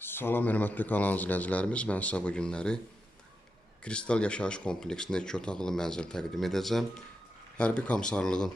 Salam, hörmətli kanal izləyicilərimiz. Mən sizə bu günləri Kristal Yaşayış kompleksində iki otaqlı mənzil təqdim edəcəm. Hərbi komissarlığın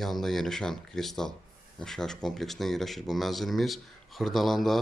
yanında yerləşən Kristal Yaşayış kompleksində yerləşir bu mənzilimiz. Xırdalanda.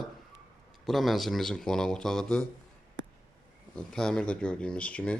Bura mənzilimizin qonaq otağıdır. Təmir də gördüyümüz kimi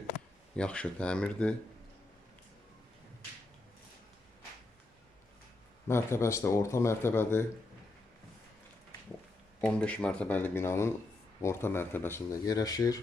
yaxşı təmirdir. Mərtəbəsi də orta mərtəbədir. 15 mərtəbəli binanın orta mərtəbəsində yerləşir.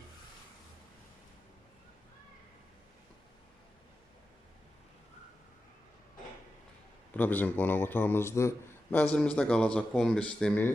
Bura bizim qonaq otağımızdır. Mənzilimizdə qalacaq kombi sistemi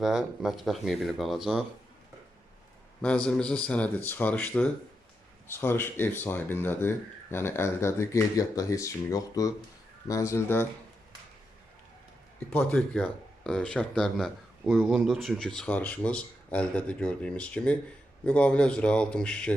və mətbəx mebeli qalacaq. Mənzilimizin sənədi çıxarışdır. Çıxarış ev sahibindədir. Yəni əldədir. Qeydiyyatda heç kim yoxdur. Mənzildə ipoteka şərtlərinə uyğundur, çünki çıxarışımız əldədir gördüyümüz kimi. Müqavilə üzrə 62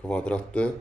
kvadratdır.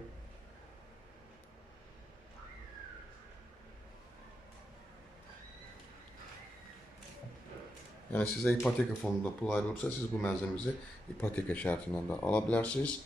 Yəni sizə ipoteka fondunda pul ayrılıbsa, siz bu mənzilimizi ipoteka şərti ilə də ala bilərsiniz.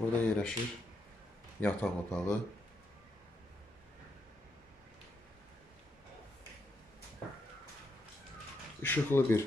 Burada yerləşir yataq otağı. İşıqlı bir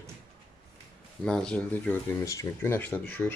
mənzildir gördüyümüz kimi. Günəş də düşür.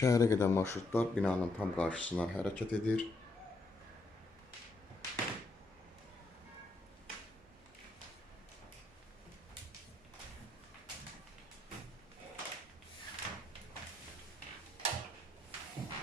Şəhərə gedən marşrutlar binanın tam qarşısından hərəkət edir.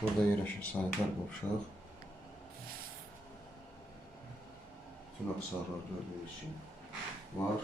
Burada yerləşir sanitar qovşaq. Bütün aksarlar gördüyünüz kimi var.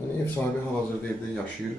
Yəni ev sahibi hal-hazırda evdə yaşayır.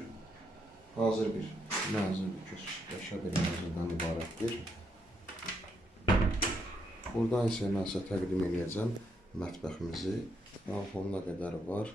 Hazır bir mənzildir ki, yaşa bir mənzildən ibarətdir. Buradan isə mən sizə təqdim edəcəm mətbəximizi. Balkonuna qədər var.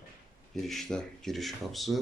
Girişdə giriş qapısı.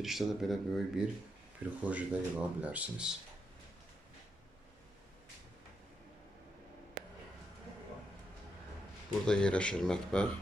Girişdə də belə böyük bir prixoji də yığa bilərsiniz. Burada yerləşir mətbəx.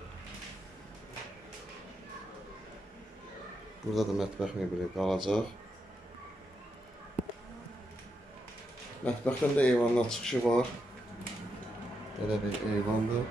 Burada da mətbəx mebeli qalacaq. Mətbəxdən də eyvandan çıxışı var. Belə bir eyvandır.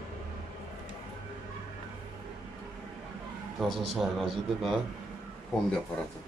Qazın sayğacıdır və kombi aparatı.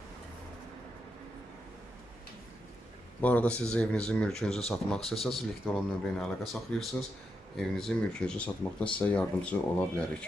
Bu arada siz evinizi, mülkünüzü satmaq istəsəz, linkdə olan nömrə ilə əlaqə saxlayırsınız. Evinizi, mülkünüzü satmaqda sizə yardımcı ola bilərik.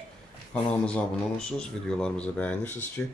Kanalımıza abunə olursunuz, videolarımızı bəyənirsiniz ki,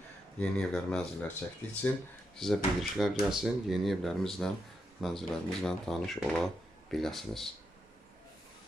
yeni evlər, mənzillər çəkdikcə sizə bildirişlər gəlsin, yeni evlərimizlə, mənzillərimizlə tanış ola biləsiniz.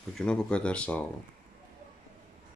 Bugünə bu qədər sağ olun.